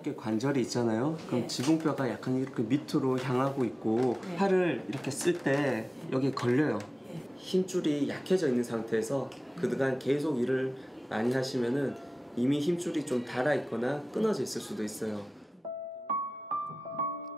어깨 관절이 있잖아요. 그럼 예. 지붕뼈가 약간 이렇게 밑으로 향하고 있고 예. 팔을 이렇게 쓸 때 여기 걸려요. 예. 힘줄이 약해져 있는 상태에서 그동안 계속 일을 많이 하시면은 이미 힘줄이 좀 닳아 있거나 끊어져 있을 수도 있어요.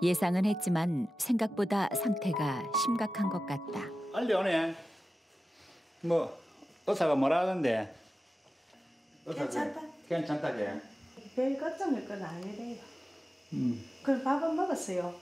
예상은 했지만 생각보다 상태가 심각한 것 같다. 빨리 오네. 뭐 의사가 뭐라 하던데? 괜찮다. 괜찮다지. 별 걱정할 건 아니래요. 음. 그럼 밥은 먹었어요.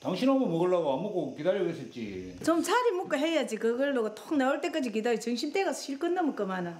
당신 오면 먹으려고 안 먹고 기다리고 있었지. 좀 차리 먹고 해야지 그걸로 톡 나올 때까지 기다려 정신대가 실컷 넘을 거만은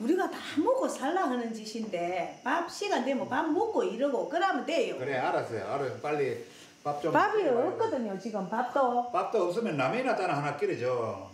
우리가 다 먹고 살라 하는 짓인데 밥 시간 되면 밥 먹고 이러고 그러면 돼요 그래 알았어요. 알았어. 빨리 밥 좀. 밥이 없거든요 지금 밥도 밥도 없으면 라면이나 따나 하나 끓여줘.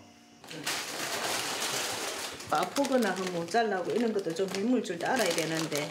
아프거나 하면 못 잘라고 이런 것도 좀 민물 줄줄 알아야 되는데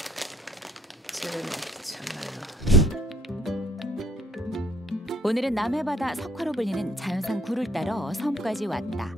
저는 정말로 오늘은 남해 바다 석화로 불리는 자연산 굴을 따러 섬까지 왔다.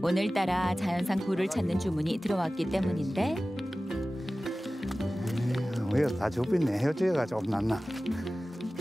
오늘따라 자연산 굴을 찾는 주문이 들어왔기 때문인데 왜다 접있네 헤어지가 좀 낫나?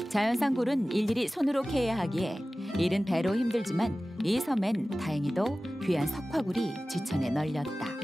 자연산 굴은 일일이 손으로 캐야 하기에 일은 배로 힘들지만 이 섬엔 다행히도 귀한 석화굴이 지천에 널렸다.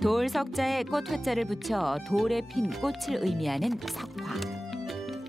돌 석자에 꽃 화자를 붙여 돌에 핀 꽃을 의미하는 석화.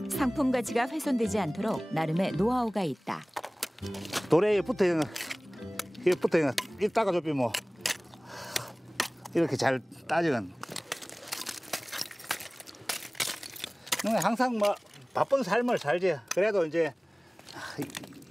상품 가치가 훼손되지 않도록 나름의 노하우가 있다. 돌에 붙어 있는 이 붙어 있는 이 따가 좁히 뭐 이렇게 잘 따지건. 항상 뭐 바쁜 삶을 살지. 그래도 이제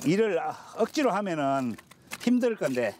일을 억지로 하면은 힘들 건데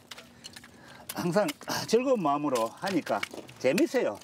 항상 즐거운 마음으로 하니까 재밌어요.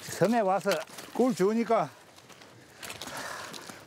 섬에 와서 굴 좋으니까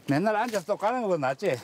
맨날 앉아서 또 까는 것보다 낫지.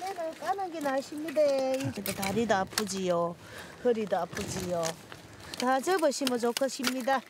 맨날 까는 게 나십니다. 이제도 다리도 아프지요. 허리도 아프지요. 다 접으시면 좋겠습니다.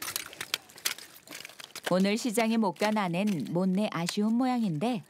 오늘 시장에 못 간 아낸 못내 아쉬운 모양인데.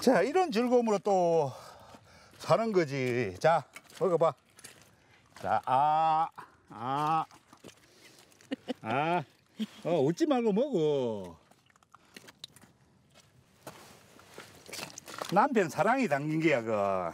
자, 이런 즐거움으로 또 사는 거지. 자, 먹어봐. 자, 아, 아, 아, 어, 웃지 말고 먹어. 남편 사랑이 담긴 게야, 그.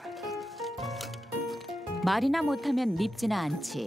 말이나 못하면 밉지나 않지.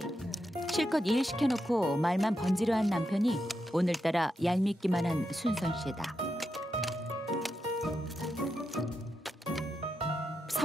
실컷 일 시켜놓고 말만 번지르한 남편이 오늘따라 얄밉기만 한 순선 씨다.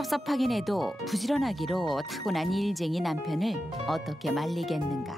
섭섭하긴 해도 부지런하기로 타고난 일쟁이 남편을 어떻게 말리겠는가.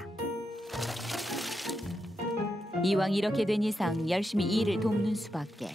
이왕 이렇게 된 이상 열심히 일을 돕는 수밖에.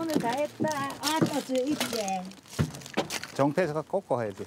오늘 다 했다 아 또저 이제 정태에서 꺾고 해야 돼.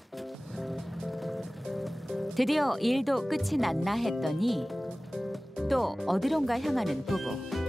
드디어 일도 끝이 났나 했더니 또 어디론가 향하는 부부.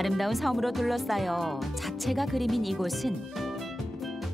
아름다운 섬으로 둘러싸여 자체가 그림인 이곳은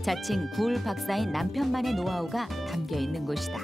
자칭 굴 박사인 남편만의 노하우가 담겨 있는 곳이다.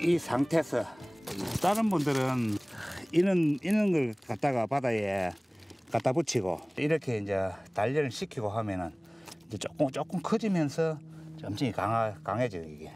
이 상태에서 다른 분들은 이는 이는 걸 갖다가 바다에 갖다 붙이고 이렇게 이제 단련을 시키고 하면은 이제 조금 조금 커지면서 점점 강하 강해져 이게.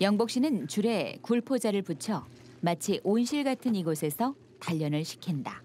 영복 씨는 줄에 굴포자를 붙여 마치 온실 같은 이곳에서 단련을 시킨다.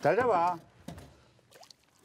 잘 잡아.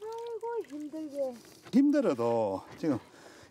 아이고 힘들게 힘들어도 지금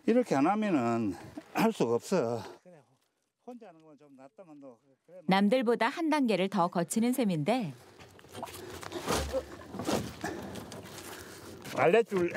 이렇게 안 하면은 할 수가 없어. 그래 혼자 하는 건좀 낫다만도 그래. 남들보다 한 단계를 더 거치는 셈인데 빨래줄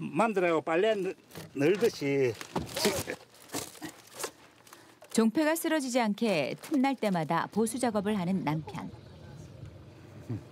만들라고 빨래 넣- 넣듯이 종패가 쓰러지지 않게 틈날 때마다 보수 작업을 하는 남편.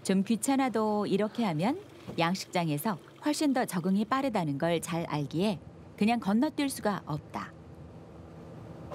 좀 귀찮아도 이렇게 하면 양식장에서 훨씬 더 적응이 빠르다는 걸 잘 알기에 그냥 건너뛸 수가 없다.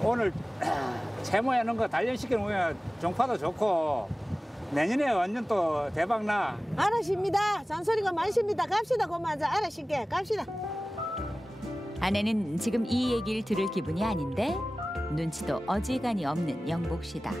오늘 채모에 넣은 거 단련시켜 놓으면 종파도 좋고 내년에 완전 또 대박 나. 알아십니다 잔소리가 많습니다 갑시다 고만 알아실게 갑시다 아내는 지금 이 얘기를 들을 기분이 아닌데 눈치도 어지간히 없는 영복 씨다.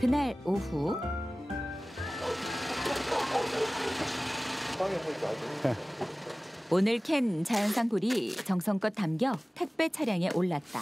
그날 오후 오늘 캔 자연산 굴이 정성껏 담겨 택배 차량에 올랐다.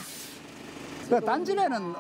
그 딴집에는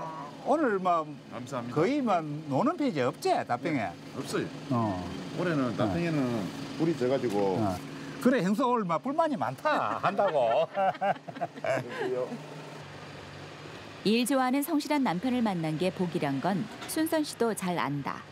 오늘 막 감사합니다. 거의 막 노는 페이지 없지 답병에. 네, 없어요. 어. 올해는 답병에는 물이 져가지고 어. 그래 오늘 막 불만이 많다 한다고. 일 좋아하는 성실한 남편을 만난 게 복이란 건 순선 씨도 잘 안다.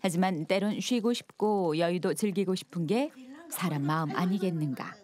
하지만 때론 쉬고 싶고 여유도 즐기고 싶은 게 사람 마음 아니겠는가.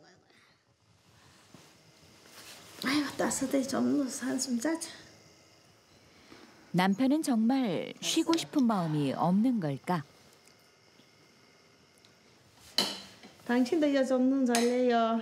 아이고 따스해 좀 누워서 한숨 자자. 남편은 정말 쉬고 싶은 마음이 없는 걸까? 당신도 여좀 눈 잘래요.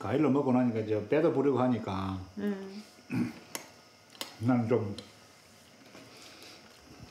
과일로 먹고 나니까 저 배도 부르고 하니까 응. 나는 좀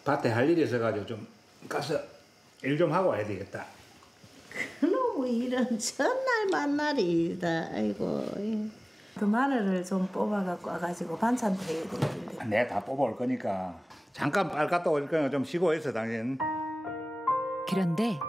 밭에 할 일이 있어가지고 좀 가서 일 좀 하고 와야 되겠다. 그놈의 일은 전날 만날이다. 아이고. 그 마늘을 좀 뽑아갖고 와가지고 반찬도 해야 되는데. 내다 뽑아올 거니까 잠깐 빨 갔다 올 거니까 좀 쉬고 있어 당신. 그런데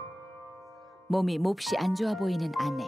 몸이 몹시 안 좋아 보이는 아내.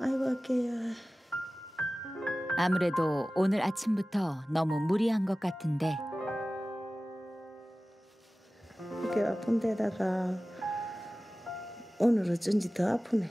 아이고 아끼야. 아무래도 오늘 아침부터 너무 무리한 것 같은데 이렇게 아픈 데다가 오늘 어쩐지 더 아프네요.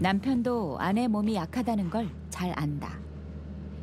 남편도 아내 몸이 약하다는 걸 잘 안다.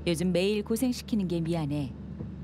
요즘 매일 고생시키는 게 미안해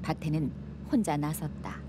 밭에는 혼자 나섰다.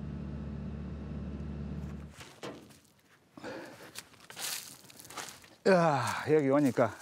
야 여기 오니까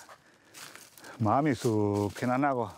마음이 쑥 편안하고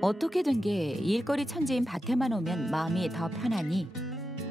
어떻게 된 게 일거리 천지인 밭에만 오면 마음이 더 편하니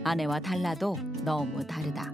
아내와 달라도 너무 다르다.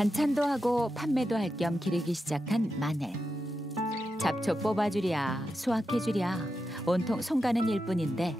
반찬도 하고 판매도 할 겸 기르기 시작한 마늘. 잡초 뽑아주랴 수확해주랴 온통 손 가는 일뿐인데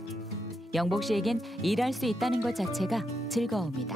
영복 씨에겐 일할 수 있다는 것 자체가 즐거움이다.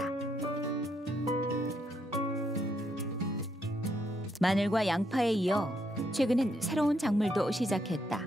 마늘과 양파에 이어 최근엔 새로운 작물도 시작했다.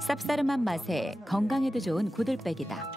쌉싸름한 맛에 건강에도 좋은 고들빼기다.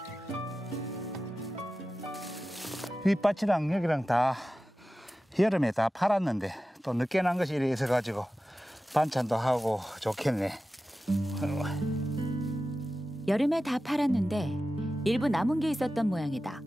윗밭이랑 여기랑 다 여름에 다 팔았는데 또 늦게 난 것이 이래 있어 가지고 반찬도 하고 좋겠네. 여름에 다 팔았는데 일부 남은 게 있었던 모양이다.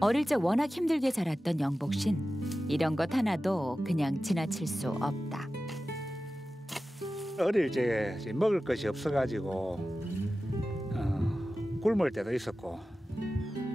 어릴 적 워낙 힘들게 자랐던 영복 씨는 이런 것 하나도 그냥 지나칠 수 없다. 어릴 적에 먹을 것이 없어가지고 어, 굶을 때도 있었고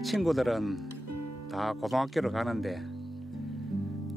친구들은 다 고등학교를 가는데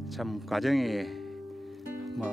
참 가정이 뭐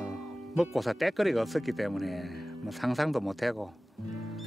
먹고서 때거리가 없었기 때문에 뭐 상상도 못하고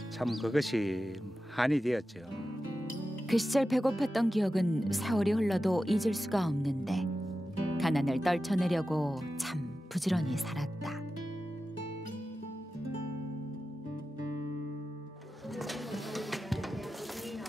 참 그것이 한이 되었죠. 그 시절 배고팠던 기억은 세월이 흘러도 잊을 수가 없는데 가난을 떨쳐내려고 참 부지런히 살았다.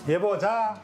여보 자.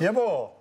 여보.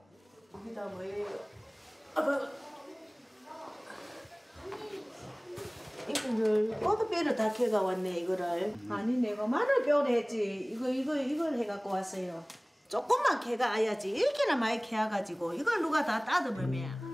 이거를 꼬드뼈를 다 캐가 왔네 이거를. 아니 내가 마늘 뼈를 했지. 이거 이거 이걸 해갖고 왔어요. 조금만 캐가 아야지. 이렇게나 많이 캐가지고 이걸 누가 다 따듬으면.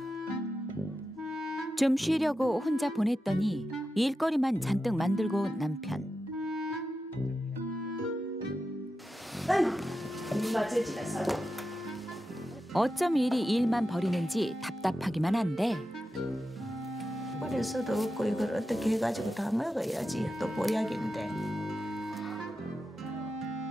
좀 쉬려고 혼자 보냈더니 일거리만 잔뜩 만들고 온 남편. 아이고 저지가 살아. 어쩜 이리 일만 버리는지 답답하기만 한데 버릴 수도 없고 이걸 어떻게 해가지고 다 먹어야지. 또 보약인데.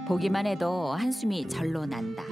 보기만 해도 한숨이 절로 난다.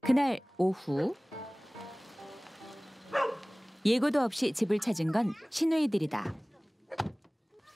그날 오후 예고도 없이 집을 찾은 건 시누이들이다.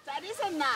잘 있었나?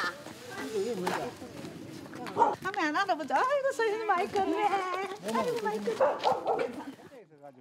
하면 안 알아보자. 아이고 소윤이 많이 컸네. 아이고 많이 컸네.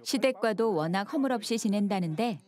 시댁과도 워낙 허물없이 지낸다는데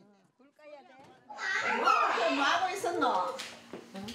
뭐 하고 있었노?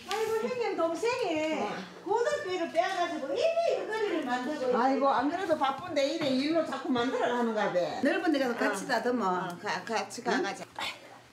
아이고 형님 동생이 고등뼈를 빼가지고 이리 이거리를 만들고 아이고 안 그래도 바쁜데 이래 일로 자꾸 만들어 가는가 봐. 넓은 데 가서 같이 다듬어. 가, 같이 가가자.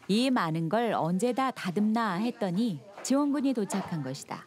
이 많은 걸 언제 다 다듬나 했더니 지원군이 도착한 것이다.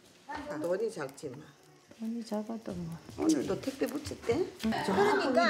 돈이 작지 마. 아니 작아도 뭐. 오늘도 택배 붙였대? 그러니까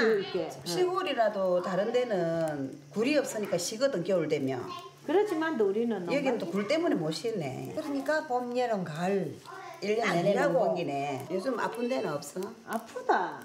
시골이라도 다른 데는 굴이 없으니까 쉬거든 겨울 되면 그렇지만 우리는 여기는 또 굴 때문에 못 쉬네 그러니까 봄, 여름, 가을. 1년 안 내내. 농번기네 요즘 아픈 데는 없어? 아프다.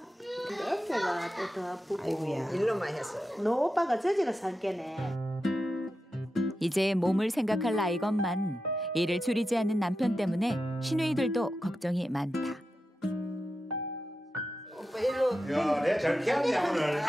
근데 어깨가 또 더 아프고. 아이고야 일로만 했어. 너 오빠가 저지가 산게네. 이제 몸을 생각할 나이건만 일을 줄이지 않는 남편 때문에 시누이들도 걱정이 많다. 야, 내가 잘 캐왔네 오늘.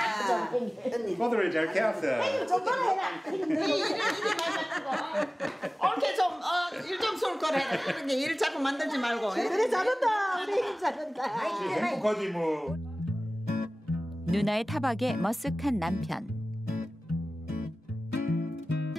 언니. 코드를 잘 캐왔어. 똑바로 해라. 옳게 좀, 어, 일좀 쏠 거래. 그렇게 일 자꾸 만들지 말고. 그래 잘한다. 우리 잘한다. 행복하지 뭐. 누나의 타박에 머쓱한 남편.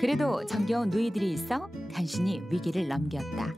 그래도 정겨운 누이들이 있어 간신히 위기를 넘겼다.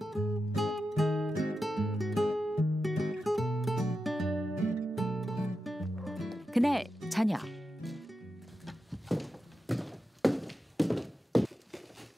그날 저녁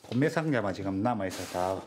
봄매 상자만 지금 남아 있어 다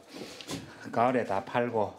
가을에 다 팔고.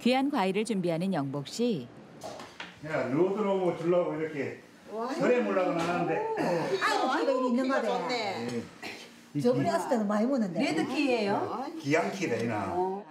귀한 과일을 준비하는 영복 씨. 야, 누 들어오고 주려고 이렇게 설에 물라고 나는데. 아이고, 이거 있는 거네. 좋네. 저번에 왔을 때는 많이 먹는데. 레드 키예요? 기양키다 이나.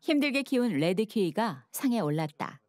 힘들게 키운 레드 키위가 상에 올랐다.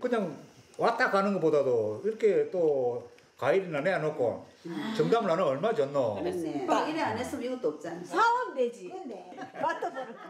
그냥 왔다 가는 것보다도 이렇게 또 과일이나 내놓고 정답을 나는 얼마 줬노? 또 일을 안 했으면 이것도 없잖아 사원 되지.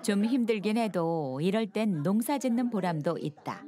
좀 힘들긴 해도 이럴 땐 농사 짓는 보람도 있다.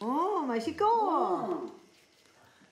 어 맛있고.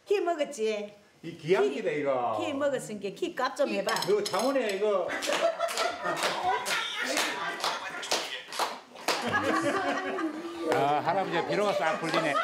키 먹었지. 이 기양기다 이거. 키 먹었으니까 키값 좀 해봐. 이거 창원에 이거 아, 할아버지 피로가 싹 풀리네.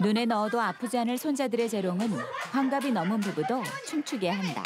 눈에 넣어도 아프지 않을 손자들의 재롱은 환갑이 넘은 부부도 춤추게 한다.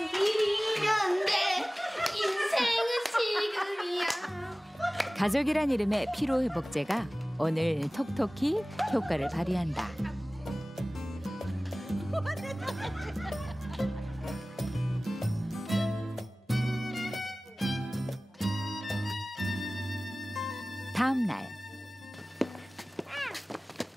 이런데 인생은 지금이야. 가족이란 이름의 피로 회복제가 오늘 톡톡히 효과를 발휘한다.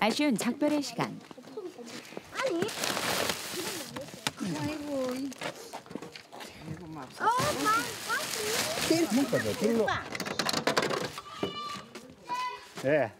아쉬운 작별의 시간. 예.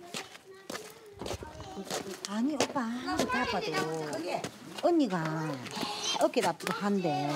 아니, 오빠. 아무리 바빠도. 언니가 어깨도 아프고 한데.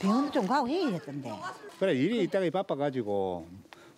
병원 좀 가고 해야겠던데. 그래 일이 있다가 바빠가지고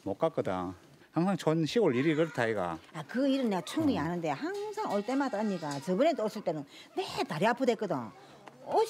못 갔거든. 항상 전 시골 일이 그렇다 이가. 아, 그 일은 내가 충분히 아는데 항상 올 때마다 언니가 저번에도 오실 때는 매 다리 아프댔거든.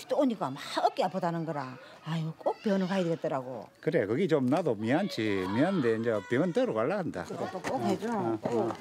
또 오니까 막 어깨 아프다는 거라. 아유, 꼭 병원 가야 되겠더라고. 그래 거기 좀 나도 미안치 미안데 이제 병원 데려갈라 한다. 그래. 오빠 꼭 해줘. 꼭.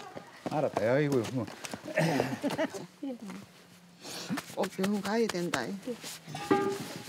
알았다. 아이고 뭐. 꼭 병원 가야 된다.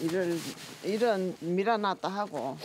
이런 이런 밀어놨다 하고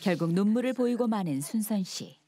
결국 눈물을 보이고 마는 순선 씨.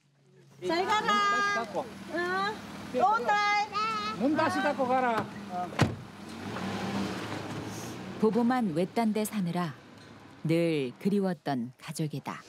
잘 가라. 어. 또 온다. 문 다시 닫고 가라. 부부만 외딴 데 사느라 늘 그리웠던 가족이다.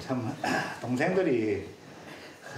참 동생들이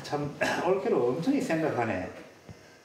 참 옳기로 엄청 생각하네.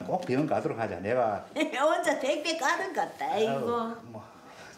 꼭 병원 가도록 하자. 내가 혼자 택배 까는 것 같다. 아유, 이거. 뭐,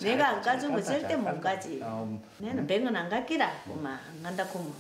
내가 안잘 가주면 절대 잘못 간다. 가지. 어, 내는 병원 안 갈기라. 엄마 안 간다고 뭐.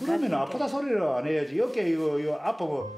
안 그러면. 아프다 소리를 안 해야지. 어깨 이거 이거 아프고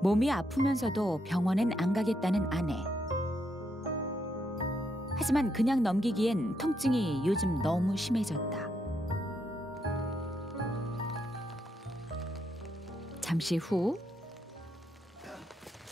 몸이 아프면서도 병원엔 안 가겠다는 아내. 하지만 그냥 넘기기엔 통증이 요즘 너무 심해졌다. 잠시 후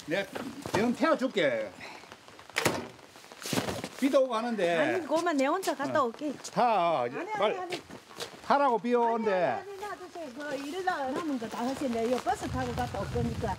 내가 병원 태워줄게. 비도 오고 하는데 아니 그만 내 혼자 갔다 올게. 타. 빨리 타라고 비 오는데 아니 놔두세요. 그 이러다가 하면 그다 하시 내가 버스 타고 갔다 올 거니까.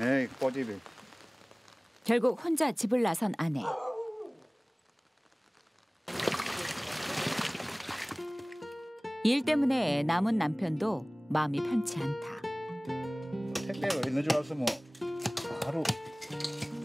에이 꼬집이. 결국 혼자 집을 나선 아내. 일 때문에 남은 남편도 마음이 편치 않다. 택배가 있는 줄 알았으면 바로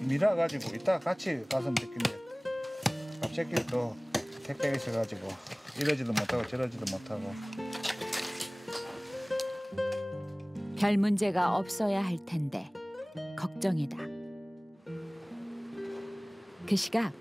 밀어가지고 이따 같이 갔으면 좋겠는데 갑자기 또 택배가 있어가지고 이러지도 못하고 저러지도 못하고 별 문제가 없어야 할 텐데 걱정이다. 그 시각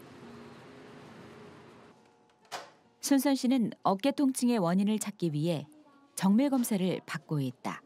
손선 씨는 어깨 통증의 원인을 찾기 위해 정밀 검사를 받고 있다.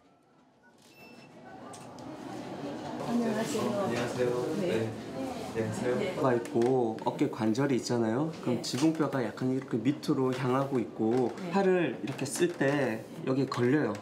안녕하세요. 안녕하세요. 네. 안녕하세요. 가 있고 어깨 관절이 있잖아요. 그럼 지붕뼈가 약간 이렇게 밑으로 향하고 있고 팔을 이렇게 쓸 때 여기 걸려요.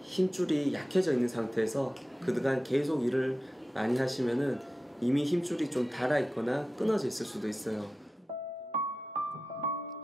힘줄이 약해져 있는 상태에서 그동안 계속 일을 많이 하시면은 이미 힘줄이 좀 닳아 있거나 끊어져 있을 수도 있어요.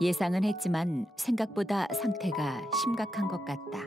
예상은 했지만 생각보다 상태가 심각한 것 같다.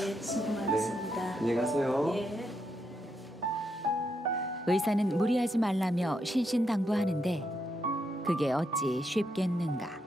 예, 수고 많으십니다. 안녕히 가세요. 예. 의사는 무리하지 말라며 신신당부하는데 그게 어찌 쉽겠는가.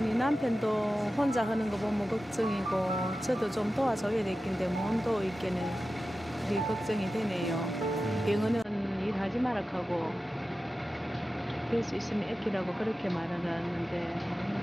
우리 남편도 혼자 하는 거 보면 걱정이고 저도 좀 도와줘야 되겠는데 못 도와있게는 우리 걱정이 되네요. 병원은 일하지 말라 하고 될 수 있으면 애끼라고 그렇게 말을 하는데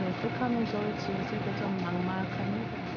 어떻게 하면 좋을지 저도 좀 막막합니다.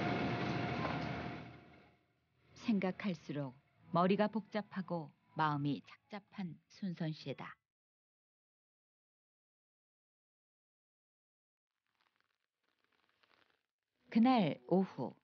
생각할수록 머리가 복잡하고 마음이 착잡한 순선 씨다. 그날 오후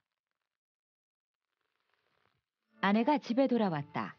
아내가 집에 돌아왔다.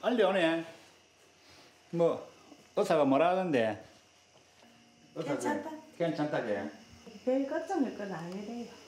빨리 오네 뭐 의사가 뭐라 하던데 괜찮다. 괜찮다게 별 걱정일 건 아니래요.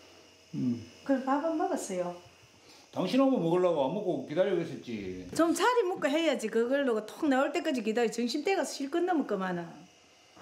음. 그럼 밥은 먹었어요. 당신 오면 먹으려고 안 먹고 기다리고 있었지 좀 자리 먹고 해야지 그걸로 톡 나올 때까지 기다려 정신대가 실컷 넘을 거만은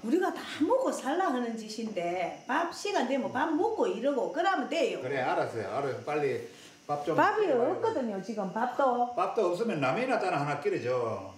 우리가 다 먹고 살라 하는 짓인데 밥 시간 되면 밥 먹고 이러고 그러면 돼요. 그래 알았어요. 알아요. 빨리 밥 좀. 밥이 없거든요 지금 밥도 밥도 없으면 라면이나 따나 하나 끓여줘.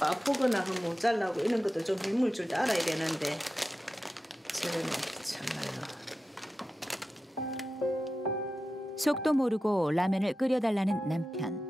바쁘거나 하면 못 잘라고 이런 것도 좀 밀물 줄줄 알아야 되는데 저는 참말로 속도 모르고 라면을 끓여달라는 남편.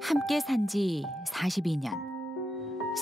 함께 산 지 42년.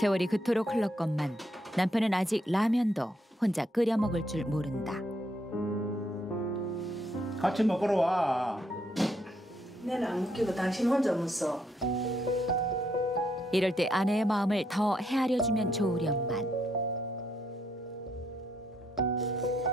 세월이 그토록 흘렀건만 남편은 아직 라면도 혼자 끓여 먹을 줄 모른다. 같이 먹으러 와 내는 안 먹기고 당신 혼자 먹어. 이럴 때 아내의 마음을 더 헤아려 주면 좋으련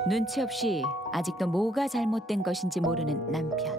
눈치 없이 아직도 뭐가 잘못된 것인지 모르는 남편.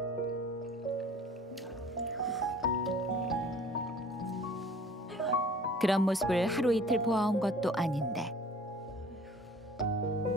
그런 모습을 하루 이틀 보아온 것도 아닌데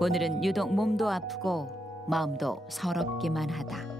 오늘은 유독 몸도 아프고 마음도 서럽기만 하다.